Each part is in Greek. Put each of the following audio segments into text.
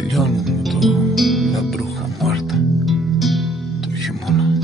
λιώνω με το λαμπρούχα μόρτα το χειμώνα.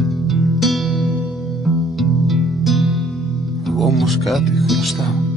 Εγώ όμως κάτι χρωστάω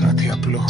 Κάτι απλό.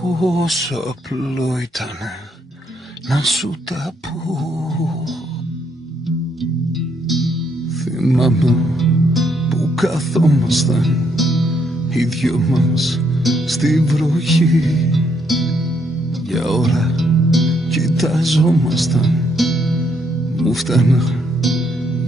Πόσο απλό ήταν να σου τα πω. Θυμάμαι που καθόμασταν οι δυο μας στη βροχή. Για ώρα κοιτάζομασταν μου φτάνα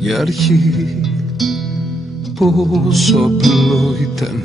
για αρχή. Πόσο απλό ήταν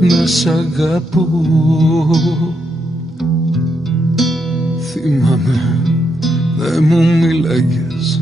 να σ' αγαπώ. Θυμάμαι δεν μου μίλαγες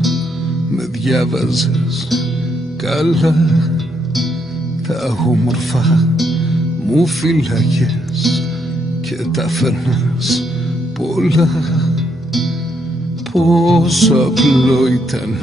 Με διάβαζες καλά Τα όμορφα μου φυλάγες Και τα φέρνας πολλά. Πόσο απλό ήταν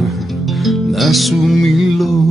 να σου μιλώ.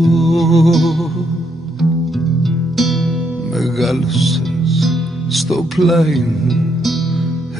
Μεγάλωσες στο πλάι μου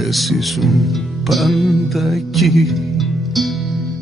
Εσύ σου πάντα εκεί.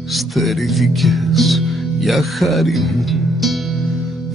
Στερήθηκες για χάρη μου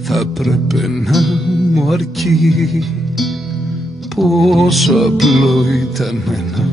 Θα πρέπει να μου αρκεί. Πόσο απλό ήταν ένα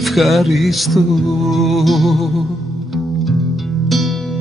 ευχαριστώ.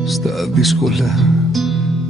Στα δύσκολα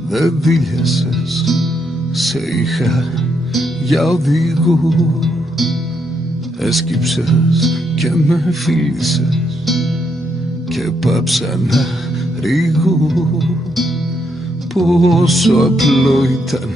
δεν δίλιασες Σε είχα για οδηγό. Έσκυψες και με φίλησες Και πάψα να ρίγω Πόσο απλό ήταν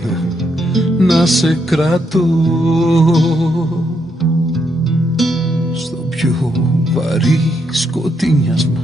να σε κρατώ Στο πιο βαρύ σκοτεινιάσμα.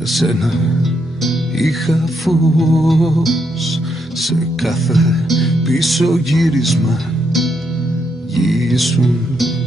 Εσένα είχα φως σε κάθε πίσω γύρισμα. Γη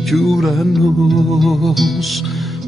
κι ουρανός.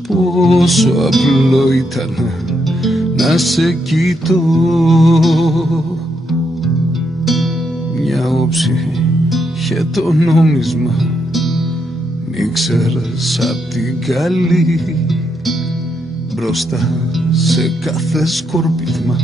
Πόσο απλό ήταν να σε κοιτώ. Μια όψη είχε το νόμισμα. Μη ξέρες απ' την καλή. Μπροστά σε κάθε σκορπίδμα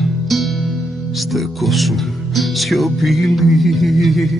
Στεκόσουν σιωπηλή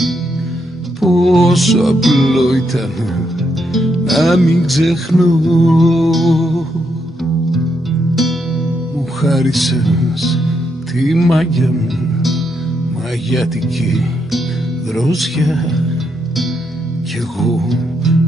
Πόσο απλό ήταν να μην ξεχνώ. Μου χάρισες τη μαγιά μου Μαγιάτικη δρόσια. Κι εγώ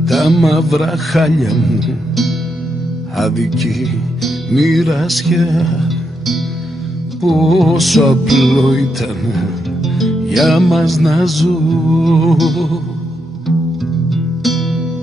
τα μαύρα χάλια μου Αδική μοιράσια. Πόσο απλό ήταν για μας να ζω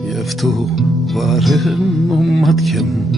Γι' αυτό βαραίνω μάτια μου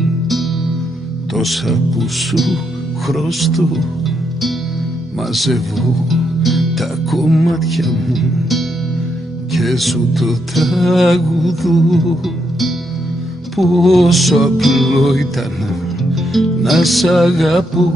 Τόσα που σου χρωστώ. Μαζεύω τα κομμάτια μου Και σου το τραγουδώ Πόσο απλό ήταν να σ' αγαπώ.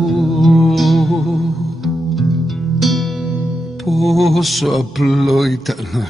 Πόσο απλό ήταν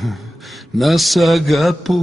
να σ' αγαπώ